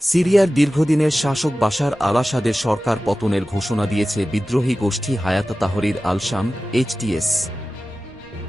সিরিয়ার দীর্ঘদিনের শাসক বাশার আল আসাদের সরকার পতনের ঘোষণা দিয়েছে বিদ্রোহী গোষ্ঠী হায়াত তাহরির আল শাম এইচটিএস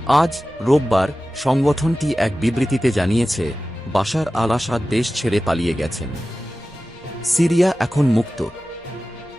আজ রোববার সংগঠনটি এক বিবৃতিতে জানিয়েছে, বাশার আল আসাদ দেশ ছেড়ে পালিয়ে গেছেন। সিরিয়া এখন মুক্ত।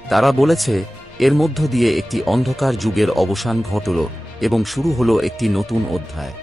তারা বলেছে, এর মধ্য দিয়ে একটি অন্ধকার যুগের অবসান ঘটল এবং শুরু হল একটি নতুন অধ্যায়।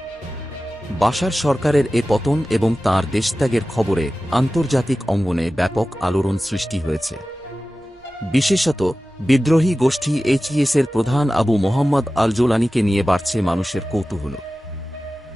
বাশার সরকারের এ পতন এবং তাঁর দেশত্যাগের খবরে আন্তর্জাতিক অঙ্গনে ব্যাপক আলোড়ন সৃষ্টি হয়েছে। বিশেষত, বিদ্রোহী গোষ্ঠী এইচইএসের প্রধান আবু মোহাম্মদ আল জোলানিকে নিয়ে বাড়ছে মানুষের কৌতূহল।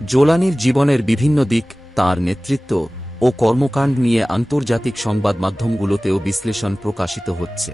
জোলানির জীবনের বিভিন্ন দিক, তার নেতৃত্ব ও কর্মকাণ্ড নিয়ে আন্তর্জাতিক সংবাদ মাধ্যমগুলোতেও বিশ্লেষণ প্রকাশিত হচ্ছে।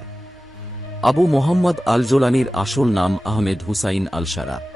আবু মোহাম্মদ আল জোলানির আসল নাম আহমেদ হুসাইন আল সারা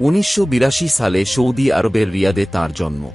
উনিশশো বিরাশি সালে সৌদি আরবের রিয়াদে তার জন্ম।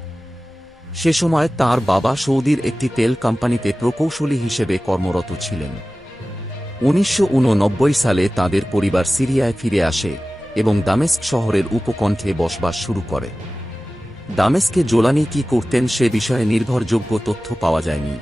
সে সময় তার বাবা সৌদির একটি তেল কোম্পানিতে প্রকৌশলী হিসেবে কর্মরত ছিলেন। উনিশশো উননব্বই সালে তাদের পরিবার সিরিয়ায় ফিরে আসে এবং দামেস্ক শহরের উপকণ্ঠে বসবাস শুরু করে। দামেস্কে জোলানি কি করতেন সে বিষয়ে নির্ভরযোগ্য তথ্য পাওয়া যায়নি।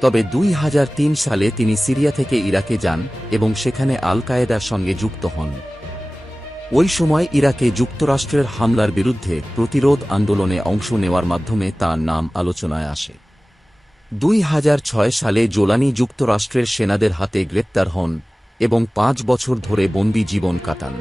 তবে দুই হাজার তিন সালে তিনি সিরিয়া থেকে ইরাকে যান এবং সেখানে আল কায়েদার সঙ্গে যুক্ত হন। ওই সময় ইরাকে যুক্তরাষ্ট্রের হামলার বিরুদ্ধে প্রতিরোধ আন্দোলনে অংশ নেওয়ার মাধ্যমে তার নাম আলোচনায় আসে। দুই হাজার ছয় সালে জোলানি যুক্তরাষ্ট্রের সেনাদের হাতে গ্রেপ্তার হন এবং পাঁচ বছর ধরে বন্দি জীবন কাটান।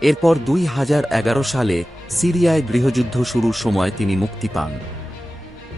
এরপর দুই হাজার এগারো সালে সিরিয়ায় গৃহযুদ্ধ শুরুর সময় তিনি মুক্তি পান।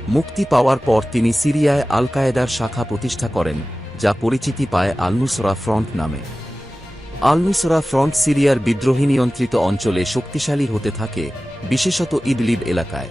মুক্তি পাওয়ার পর তিনি সিরিয়ায় আল কায়েদার শাখা প্রতিষ্ঠা করেন, যা পরিচিতি পায় আলনুসরা ফ্রন্ট নামে। আলনুসরা ফ্রন্ট সিরিয়ার বিদ্রোহী নিয়ন্ত্রিত অঞ্চলে শক্তিশালী হতে থাকে, বিশেষত ইদলিব এলাকায়।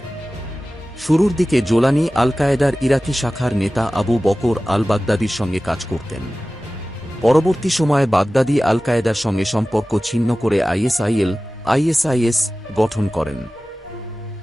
শুরুর দিকে জোলানি আল কায়েদার ইরাকি শাখার নেতা আবু বকর আল বাগদাদির সঙ্গে কাজ করতেন। পরবর্তী সময়ে বাগদাদি আল কায়েদার সঙ্গে সম্পর্ক ছিন্ন করে আইএসআইএল, আইএসআইএস গঠন করেন।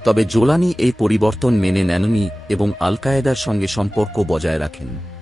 তবে জোলানি এই পরিবর্তন মেনে নেননি এবং আল কায়েদার সঙ্গে সম্পর্ক বজায় রাখেন।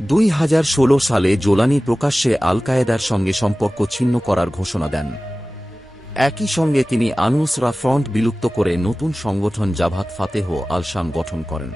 দুই হাজার ষোলো সালে জোলানি প্রকাশ্যে আল কায়েদার সঙ্গে সম্পর্ক ছিন্ন করার ঘোষণা দেন। একই সঙ্গে তিনি আনুসরা ফ্রন্ট বিলুপ্ত করে নতুন সংগঠন জাভাত ফাতেহ আলশাম গঠন করেন।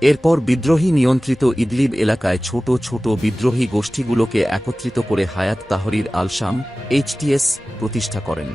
এরপর বিদ্রোহী নিয়ন্ত্রিত ইদলিব এলাকায় ছোট ছোট বিদ্রোহী গোষ্ঠীগুলোকে একত্রিত করে হায়াত তাহরির আলশাম এইচটিএস প্রতিষ্ঠা করেন।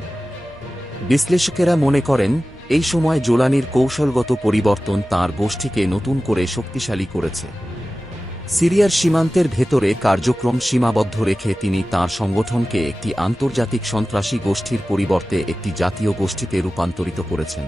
বিশ্লেষকেরা মনে করেন, এই সময় জোলানির কৌশলগত পরিবর্তন তার গোষ্ঠীকে নতুন করে শক্তিশালী করেছে। সিরিয়ার সীমান্তের ভেতরে কার্যক্রম সীমাবদ্ধ রেখে তিনি তার সংগঠনকে একটি আন্তর্জাতিক সন্ত্রাসী গোষ্ঠীর পরিবর্তে একটি জাতীয় গোষ্ঠীতে রূপান্তরিত করেছেন।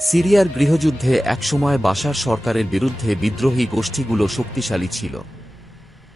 সিরিয়ার গৃহযুদ্ধে একসময় বাশার সরকারের বিরুদ্ধে বিদ্রোহী গোষ্ঠীগুলো শক্তিশালী ছিল।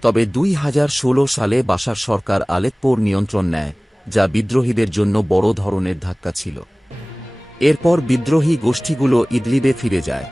তবে দুই হাজার ষোলো সালে বাশার সরকার আলেপ্পোর নিয়ন্ত্রণ নেয়, যা বিদ্রোহীদের জন্য বড় ধরনের ধাক্কা ছিল। এরপর বিদ্রোহী গোষ্ঠীগুলো ইদলিবে ফিরে যায়।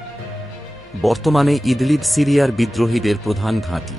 বর্তমানে ইদলিব সিরিয়ার বিদ্রোহীদের প্রধান ঘাঁটি।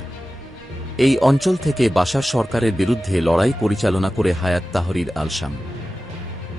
এই অঞ্চল থেকে বাসার সরকারের বিরুদ্ধে লড়াই পরিচালনা করে হায়াত তাহরির আলসাম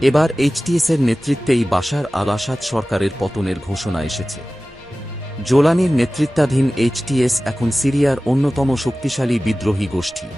এবার এইচটিএসের নেতৃত্বেই বাসার আল আসাদ সরকারের পতনের ঘোষণা এসেছে। জোলানির নেতৃত্বাধীন এইচটিএস এখন সিরিয়ার অন্যতম শক্তিশালী বিদ্রোহী গোষ্ঠী।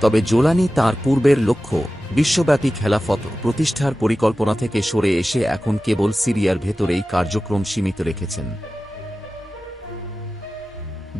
তবে জোলানি তার পূর্বের লক্ষ্য বিশ্বব্যাপী খেলাফত প্রতিষ্ঠার পরিকল্পনা থেকে সরে এসে এখন কেবল সিরিয়ার ভেতরেই কার্যক্রম সীমিত রেখেছেন।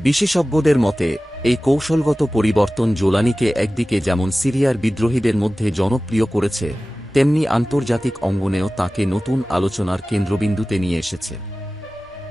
বিশেষজ্ঞদের মতে, এই কৌশলগত পরিবর্তন জোলানিকে একদিকে যেমন সিরিয়ার বিদ্রোহীদের মধ্যে জনপ্রিয় করেছে, তেমনি আন্তর্জাতিক অঙ্গনেও তাকে নতুন আলোচনার কেন্দ্রবিন্দুতে নিয়ে এসেছে।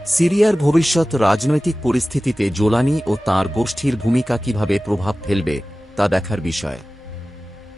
সিরিয়ার ভবিষ্যৎ রাজনৈতিক পরিস্থিতিতে জোলানি ও তার গোষ্ঠীর ভূমিকা কীভাবে প্রভাব ফেলবে, তা দেখার বিষয়।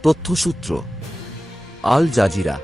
তথ্যসূত্র। Al Jazeera.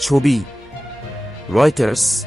ছবি। রয়টার্স।